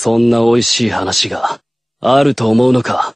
そんな美味しい話があると思うのか？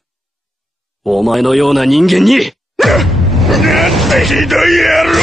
お前のような人間に！なんてひどい野郎！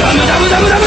ダメダメダメダ